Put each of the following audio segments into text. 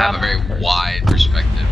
I have a very wide perspective.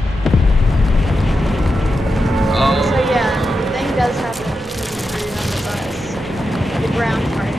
Oh. So yeah, the thing does have the MP3 on the bus. The ground part.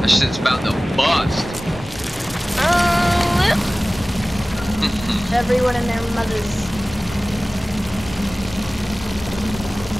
That shit's about to bust. Uh, Everyone and their mothers.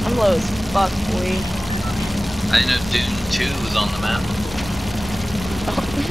I'm low as fuck, boy. I didn't know Dune 2 was on the map.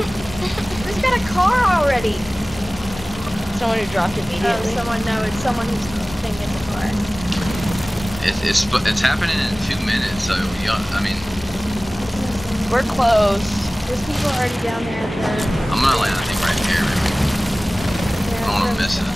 Who's got a car already? Someone who dropped Oh, immediately. someone. No, it's someone who's thing gets a car. It's it's it's happening in two minutes, so yeah, I mean, We're close. There's people already down there at the. I'm gonna land I think right here. Maybe. I don't wanna miss it.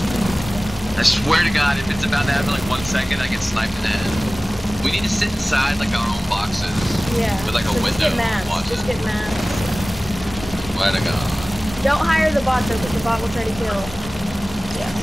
I swear to God, if it's about to happen like one second, I get sniped in the head. We need to sit inside like our own boxes. Yeah. With, like, a so window Just get mats. watch Just it. get mats. Swear to God. Don't hire the bot though, because the bot will try to kill. Yes.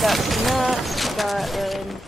Got some nuts. Got an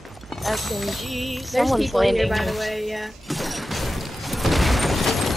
SMG. There's Someone's people landing. here, by the way. Yeah.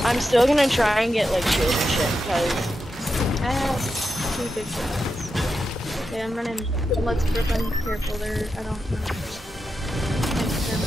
I'm still gonna try and get like shield and shit because I have two big shots. Okay, I'm running. Let's Brooklyn. Careful, there. I don't. know.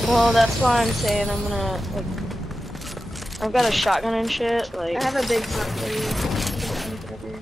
Well that's why I'm saying I'm gonna like I've got a shotgun and shit like I have a big pot for you. Let me put it over here.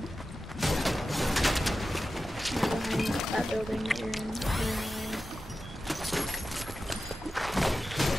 Right Behind that building that you're in.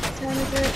What time is it?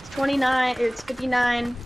It's 29. It's 59.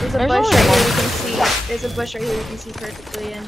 There's a There's bush right here you can see. There's a bush right here you can see perfectly in.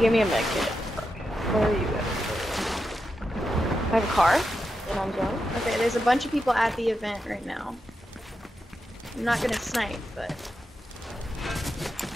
give me a med kit. Where are you at? I have a car and I'm going. Okay, there's a bunch of people at the event right now. I'm not gonna snipe, but.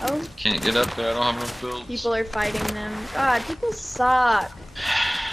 Oh, Can't get up there. I don't have enough builds. people are fighting them. God, people suck.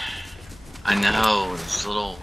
I know. It's little.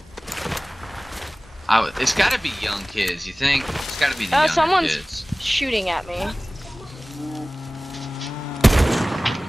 I, w- it's got to be young kids. You think? It's got to be the Uh, younger someone's- kids. Shooting at me.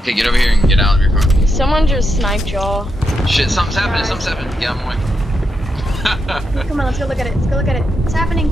Okay, get over here and get out of your car. Someone just sniped y'all. Shit, something's happening. Something's happening. Out of my. Come on, let's go look at it. Let's go look at it. It's happening.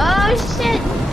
Oh shit.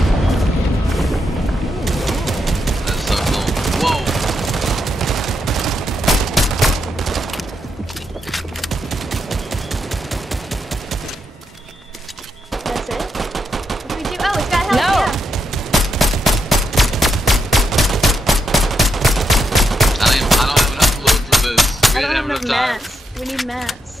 We need mats.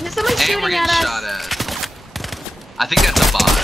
There's someone And we're shooting getting at us. shot at. I think that's a bot.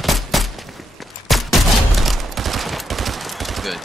Good.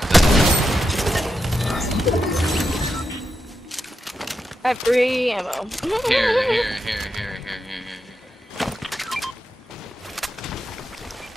I have three ammo. Here, here, here, here, here, here, here.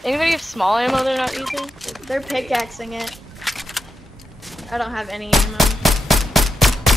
Anybody have small ammo they're not using? They're pickaxing it. I don't have any ammo.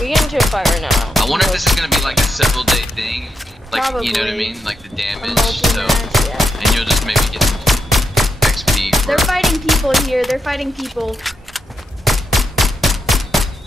We get into a fight right now. I wonder if this is gonna be like a several day thing. Like, you know what I mean? Like the damage, so. multi-match, yeah. And you'll just maybe get some XP for They're fighting people here. They're fighting people.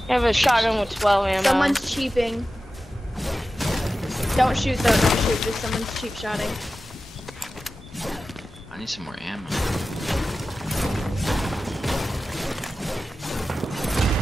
I have a shotgun with 12 ammo. Someone's cheaping. Don't shoot though, don't shoot. Just someone's cheap shotting. I need some more ammo.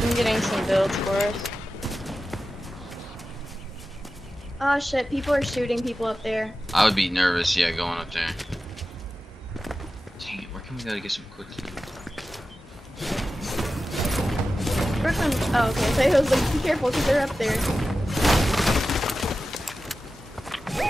I'm getting some builds for us. Oh shit, people are shooting people up there. I would be nervous, yeah, going up there. Dang it, where can we go to get some quick loot? Brooklyn. Oh, okay. So I was like, be careful because they're up there.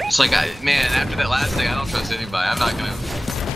It's like, I, man, after that last thing, I don't trust anybody. I'm not gonna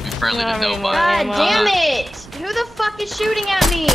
be friendly Yeah, to nobody. God Ammo. damn it! Who the fuck is shooting at me?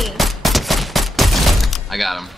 I got him.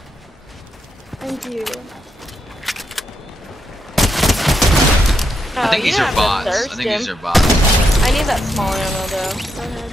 Thank you. Oh, I think these are oh, bots. I think him. these are bots. I need that small ammo though. Go ahead.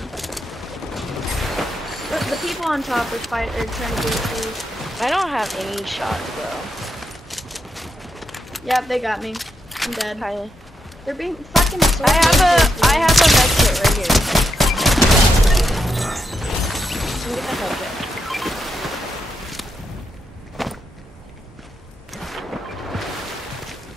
The, the people on top are fight are trying to get through. I don't have any shots though. Yep, they got me. I'm dead. Kylie. They're being fucking so I have dangerous, a I man. have a med kit right here.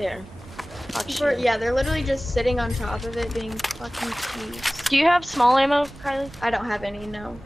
There. Are- yeah, they're literally just sitting on top of it being fucking cheese. Do you have small ammo, Kylie? I don't have any, no.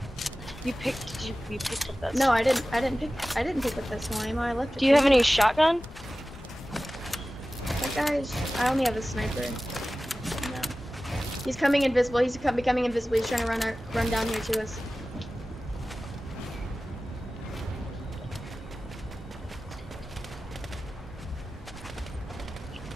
You picked you, you picked up that. No, I didn't I didn't pick I didn't pick up that small ammo, I left it. Do you have any shotgun? That guy's I only have a sniper. No. He's coming invisible, he's com- becoming invisible, he's trying to run our, run down here to us.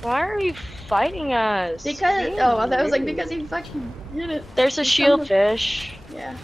Why are you fighting us? Because Being oh that was like because he fucking hit it. There's a He's shield fish. Yeah.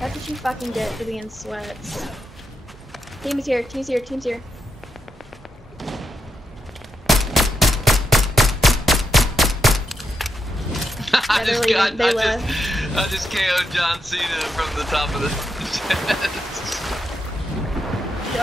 That's what you fucking get for being sweats. Team is here, team's here, team's here. I they're just got, They I left. just, I just KO'd John Cena from the top of the chest.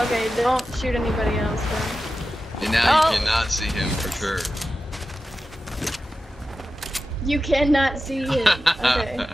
Okay, don't shoot anybody else though. And now Oh. you cannot see him for sure. You cannot see him. Okay.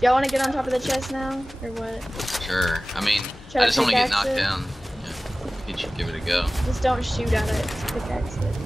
Y'all want to get on top of the chest now, or what? Sure. I mean, Try I just want to get knocked it? down. Yeah. You should give it a go. Just don't shoot at it. Just pickaxe it.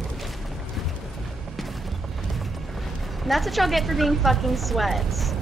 And that's what y'all get for being fucking sweats.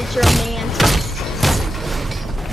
It's romantics.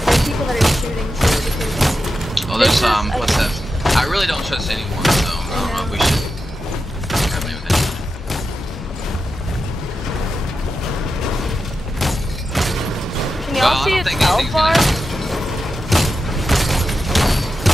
There's people that are shooting too because Oh, there's um, what's that? I really don't trust anyone, so I don't know if we should. Can y'all see its think health anything's bar? gonna-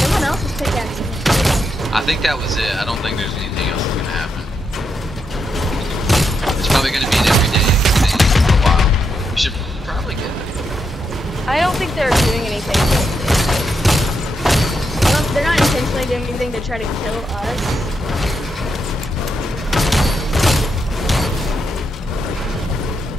someone else is pickaxing. I think that was it. I don't think there's anything else that's gonna happen. It's probably gonna be I don't think they're doing anything. I They're not intentionally doing anything to try to kill us.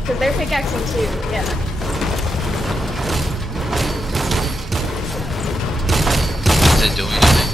Because they're pickaxing too, yeah. Is it doing anything?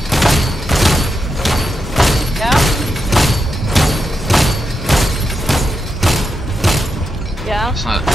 Yeah. Yeah. It's not.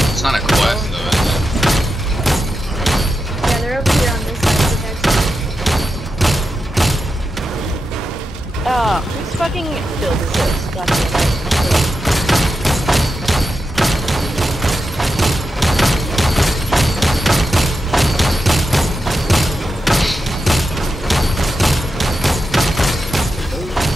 Fucking build is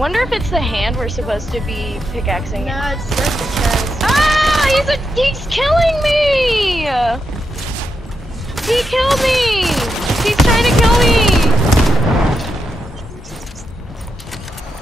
Wonder if it's the hand we're supposed to be pickaxing. No, it's just the chest. Ah! He's a, he's killing me! He killed me! He's trying to kill me!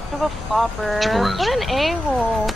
Have a flopper. Triple res. What an a-hole.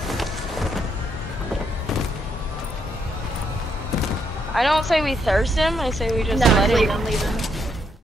I don't say we thirst him, I say we just No, let leave him. him, leave him.